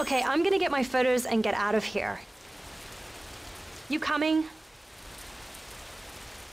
Okay, I'm gonna get my photos and get out of here. You coming?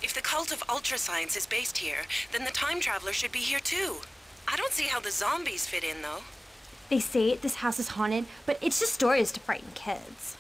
If the cult of ultra science is based here, then the time traveler should be here too. I don't see how the zombies fit in, though. They say this house is haunted, but it's just stories to frighten kids.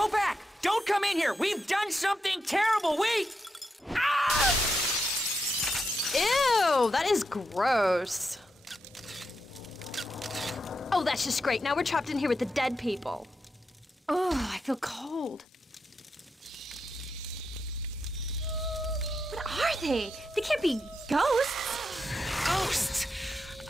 Go back! Don't come in here! We've done something terrible! We... Ah! Ew, that is gross. Oh, that's just great. Now we're trapped in here with the dead people. Oh, I feel cold. What are they? They can't be ghosts. Ghosts!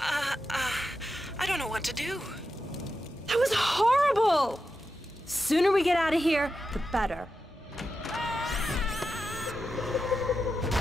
Uh, uh, I don't know what to do. That was horrible. Sooner we get out of here, the better.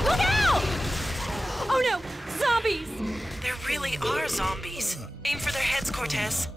Look out! Oh no, zombies! There really are zombies. Aim for their heads, Cortez.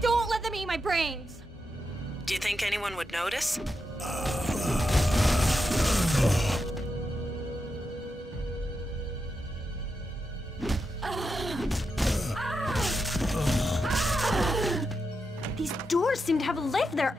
Don't let them eat my brains. Do you think anyone would notice? These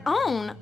own.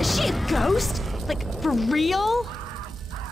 Is she a ghost? Like, for real?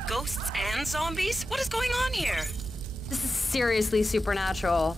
Ghosts and zombies? What is going on here? This is seriously supernatural.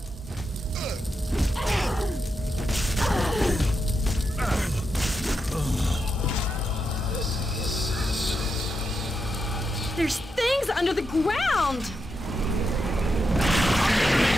There's things under the ground!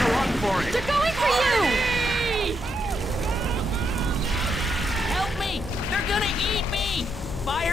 Run for it! They're going for you!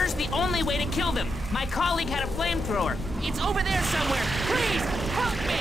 Fire's the only way to kill them. My colleague had a flamethrower. It's over there somewhere. Please, help me!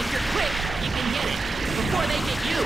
If you're quick, you can get it before they get you.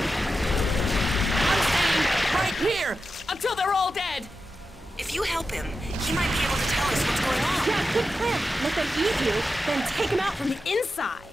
I'm staying right here until they're all dead. If you help him, he might be able to tell us what's going on. Yeah, good plan. Let them eat you, then take him out from the inside.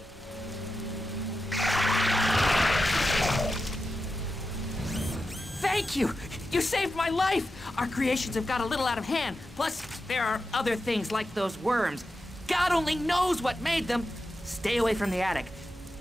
Thank you! You saved my life! Our creations have got a little out of hand. Plus, there are other things like those worms. God only knows what made them. Stay away from the attic.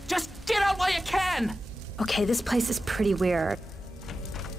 Just get out while you can! Okay, this place is pretty weird.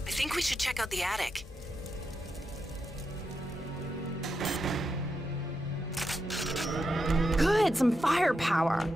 I think we should check out the attic. Good, some firepower.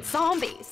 Raining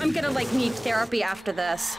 I'm gonna, like, need therapy after this.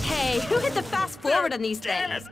Hey, who hit the fast forward on these Dead. things?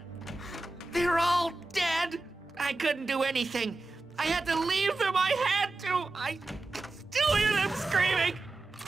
They're all dead. I couldn't do anything. I had to leave them. I had to. I still hear them screaming.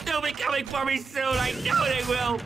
They'll be coming for me soon. I know they will.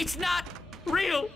It's not real.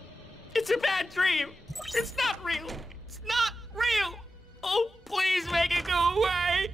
It's a bad dream. It's not real. It's not real. Oh, please make it go away.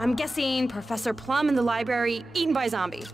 I'm guessing Professor Plum in the library, eaten by zombie.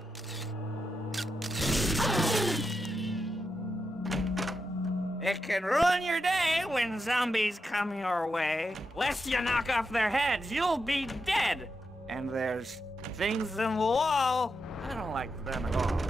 It can ruin your day when zombies come your way. Lest you knock off their heads, you'll be dead. And there's things in the wall. I don't like them at all.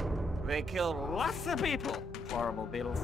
They killed lots of people. Horrible beetles.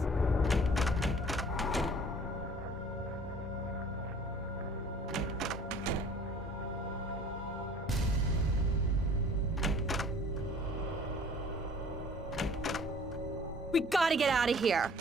We gotta get out of here.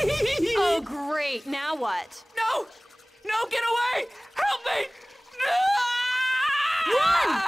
Oh, great. Now what? No! No, get away! Help me! No! Run!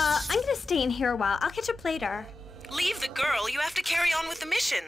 Uh, I'm gonna stay in here a while. I'll catch up later. Leave the girl. You have to carry on with the mission.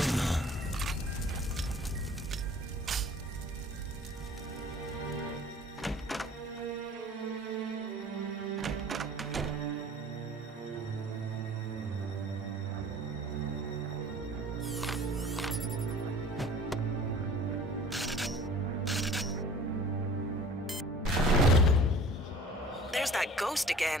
That ghost again.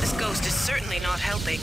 This ghost is certainly not helping.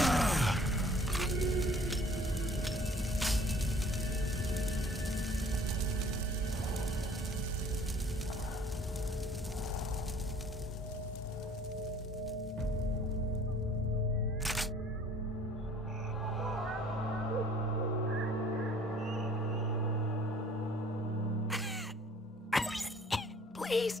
Please.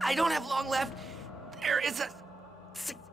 I don't have long left. There is a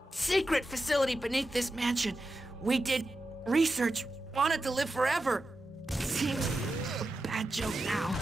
secret facility beneath this mansion. We did research, wanted to live forever. Seems a bad joke now.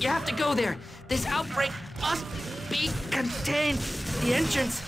You have to go there. This outbreak must be contained. The entrance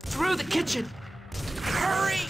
through the kitchen. Hurry!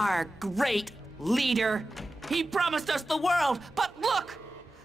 Our great leader. He promised us the world, but look!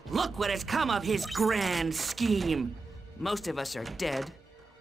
Look what has come of his grand scheme. Most of us are dead.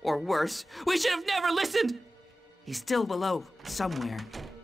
Or worse, we should have never listened! He's still below, somewhere.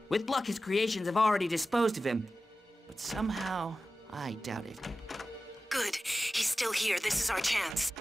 With luck, his creations have already disposed of him. But somehow, I doubt it. Good. He's still here. This is our chance.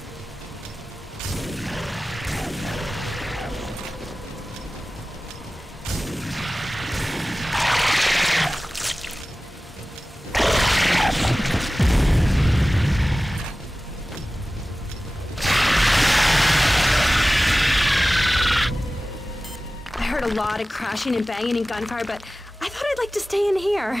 lot of crashing and banging and gunfire, but I thought I'd like to stay in here.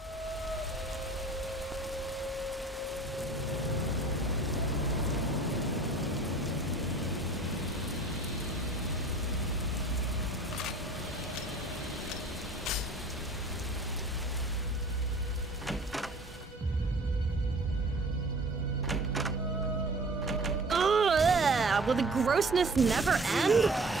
Will the grossness never end?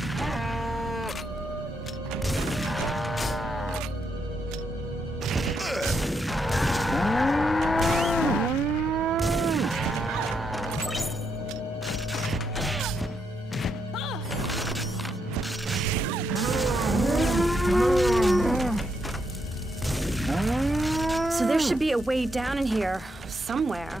Way down in here, somewhere.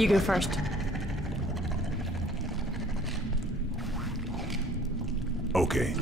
You go first. Okay.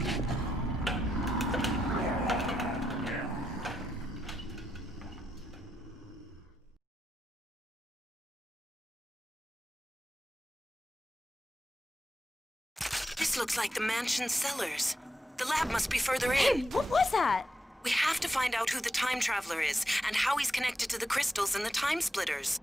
This looks like the mansion's cellars. The lab must be further Hey, in. what was that? We have to find out who the time traveler is and how he's connected to the crystals and the time splitters.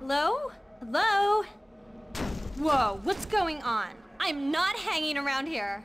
Hello? Hello? Whoa, what's going on? I'm not hanging around here.